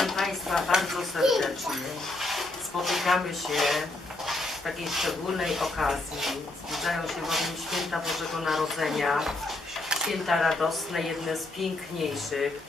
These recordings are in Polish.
Witam Państwa bardzo serdecznie. Spotykamy się w takiej szczególnej okazji. Zbliżają się bowiem święta Bożego Narodzenia, święta radosne, jedne z piękniejszych.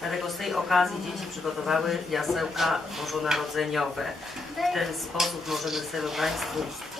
Dlatego z tej okazji dzieci przygotowały jasełka bożonarodzeniowe. W ten sposób możemy sobie Państwu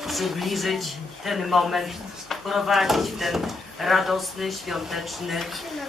przybliżyć ten moment, wprowadzić w ten radosny, świąteczny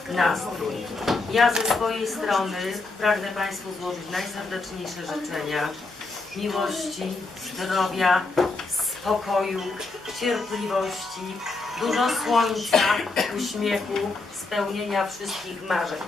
nastrój. Ja ze swojej strony pragnę Państwu złożyć najserdeczniejsze życzenia miłości, zdrowia, spokoju, cierpliwości, dużo słońca, uśmiechu, spełnienia wszystkich marzeń.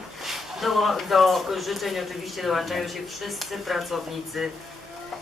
Do, do życzeń oczywiście dołączają się wszyscy pracownicy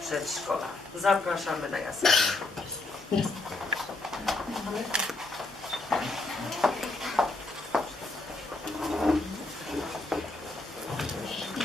przedszkola. Zapraszamy na jasne.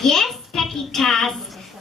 Jest taki czas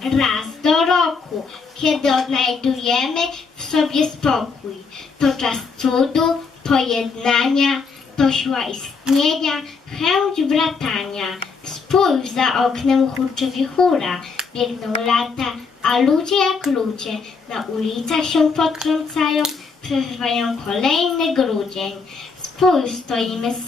raz do roku, kiedy odnajdujemy w sobie spokój. To czas cudu, pojednania, to siła istnienia, chęć bratania. Spójrz za oknem huczy wichura, biegną lata, a ludzie jak ludzie na ulicach się potrącają, przeżywają kolejny grudzień. Spójrz, stoimy z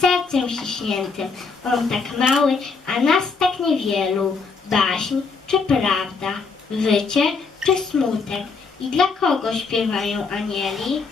sercem ściśniętym, on tak mały, a nas tak niewielu. Baśń czy prawda, życie czy smutek i dla kogo śpiewają anieli?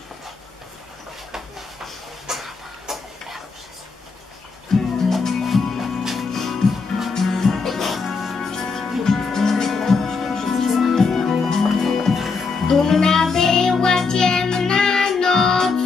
Dumna była ciemna noc,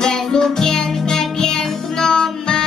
we sukienkę piękną ma,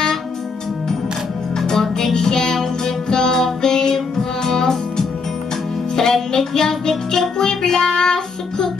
młody księżycowy głos, srebrny gwiazdek ciepły blask,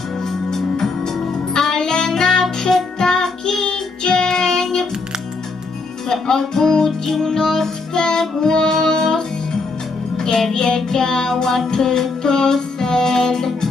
ale nadszedł taki dzień, by obudził nockę głos. Nie wiedziała, czy to sen,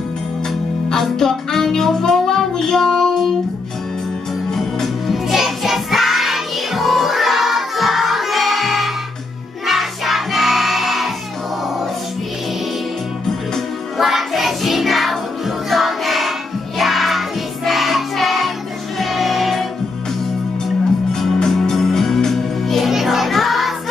a to anioł wołał ją.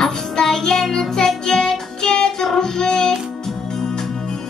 A w stajence dziecię drży.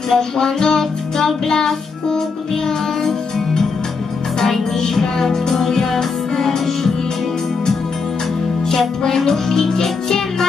Weszła noc do blasku gwiazd, zajmij światło jasne śni. Ciepłe nóżki dziecię ma,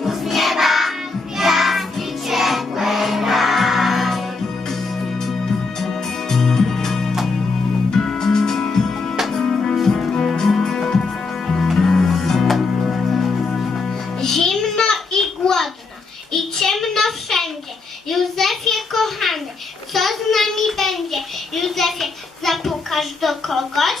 i ciemno wszędzie. Józefie kochany, co z nami będzie? Józefie, zapukasz do kogoś?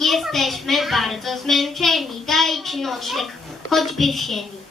Jesteśmy bardzo zmęczeni. Daj ci nocleg, choćby w sieni.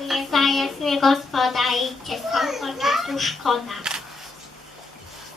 Nie zajasny gospoda, idźcie stąd, bo czasu szkoda.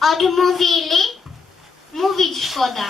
Odmówili? Mówić szkoda.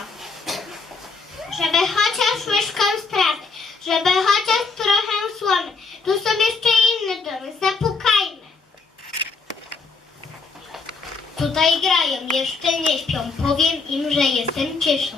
Żeby chociaż łyżką strawy, żeby chociaż trochę słomy. Tu są jeszcze inne domy, zapukajmy. Tutaj grają, jeszcze nie śpią. Powiem im, że jestem cieszą.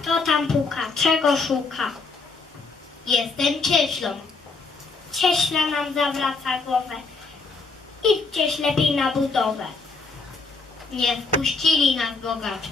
Kto tam puka? Czego szuka? Jestem cieślą. Cieśla nam zawraca głowę. Idźcie lepiej na budowę. Nie wpuścili nas bogacze.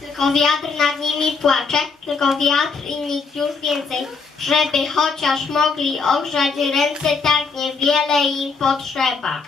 Tylko wiatr nad nimi płacze, tylko wiatr i nikt już więcej. Żeby chociaż mogli ogrzać ręce, tak niewiele im potrzeba.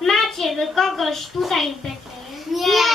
Macie wy kogoś tutaj w Betlejem? Nie.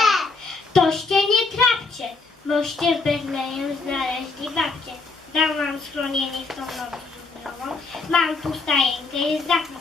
Toście nie trapcie, boście w Betlejem znaleźli babcię. Dam wam schronienie w tą noc żywiołową. Mam tu stajenkę, jest dach na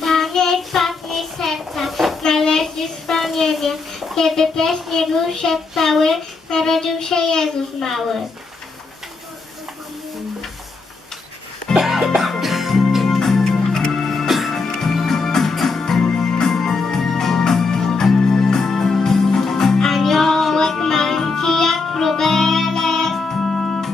Panie, spadnie serca, należy schronienie. Kiedy pleśnie był się cały, narodził się Jezus mały.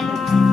Betlejem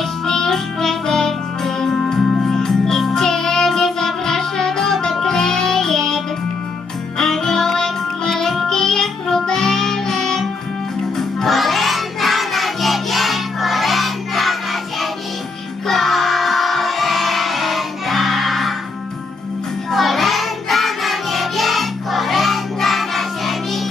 Krishna.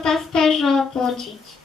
Pasterza obudzić.